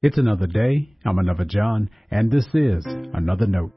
It's another day. I'm another John, and this is another note.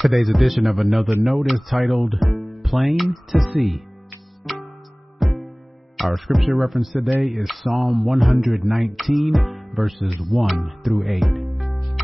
Today's edition of Another Note is titled Plain to See. Our scripture reference today is Psalm 119, verses 1 through 8.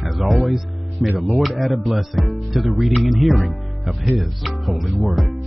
As always, may the Lord add a blessing to the reading and hearing of His holy word.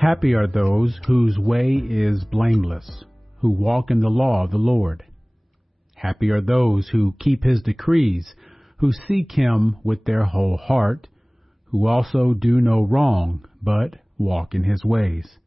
Happy are those whose way is blameless, who walk in the law of the Lord. Happy are those who keep his decrees, who seek him with their whole heart, who also do no wrong, but walk in his ways.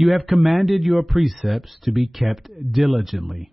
You have commanded your precepts to be kept diligently.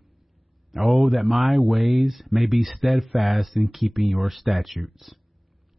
Oh, that my ways may be steadfast in keeping your statutes.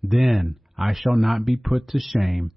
Then I shall not be put to shame,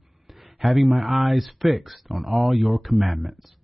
having my eyes fixed on all your commandments.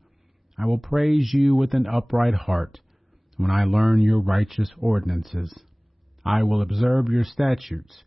I will praise you with an upright heart when I learn your righteous ordinances. I will observe your statutes.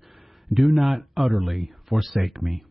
Do not utterly forsake me.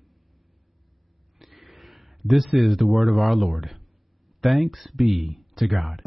This is the word of our Lord. Thanks be to God.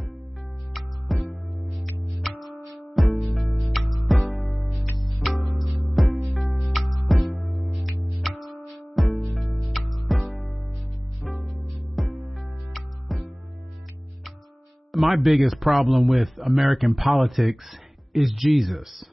My biggest problem with American politics is Jesus.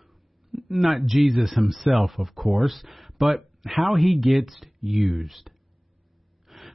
Not Jesus himself, of course, but how he gets used.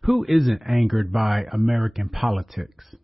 Who isn't angered by American politics?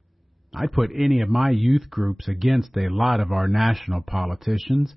I'd put any of my youth groups against a lot of our national politicians.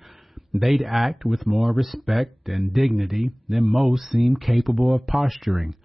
They'd act with more respect and dignity than most seem capable of posturing.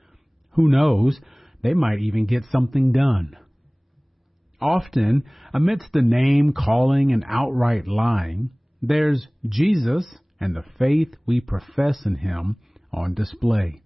Who knows, they might even get something done. Often, amidst the name calling and outright lying, there's Jesus and the faith we profess in Him on display.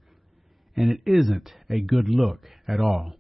And it isn't a good look at all.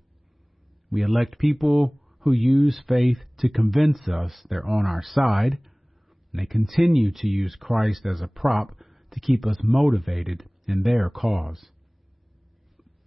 We elect people who use faith to convince us they're on our side, and they continue to use Christ as a prop to keep us motivated in their cause.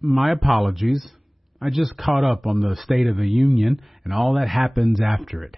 My apologies I just caught up on the State of the Union and all that happens after it.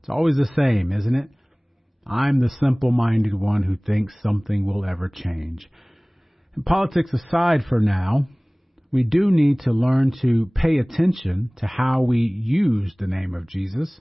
It's always the same, isn't it? I'm the simple minded one who thinks something will ever change. Politics aside for now, we do need to learn to pay attention to how we use the name of Jesus.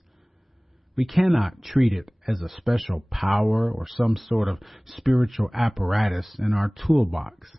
We cannot treat it as a special power or some sort of spiritual apparatus in our toolbox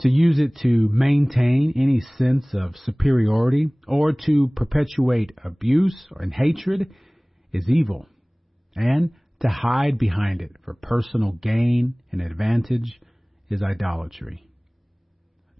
to use it to maintain any sense of superiority or to perpetuate abuse and hatred is evil, and to hide behind it for personal gain and advantage is idolatry.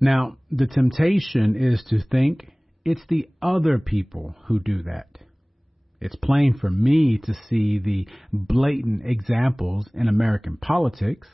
Now, the temptation is to think it's the other people who do that. It's plain for me to see the blatant examples in American politics,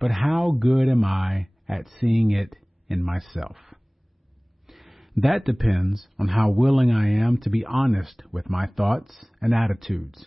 but how good am I at seeing it in myself. That depends on how willing I am to be honest with my thoughts and attitudes.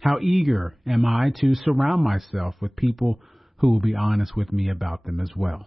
How eager am I to surround myself with people who will be honest with me about them as well.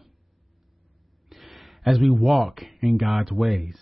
As we walk in God's ways,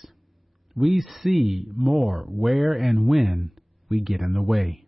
we see more where and when we get in the way.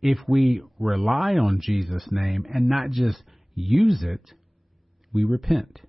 If we rely on Jesus' name and not just use it, we repent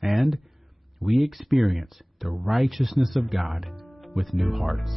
and we experience the righteousness of God with new hearts.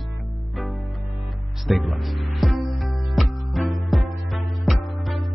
Stay blessed.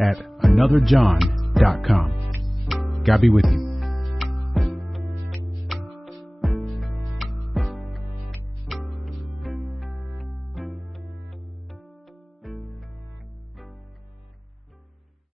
at anotherjohn.com. God be with you.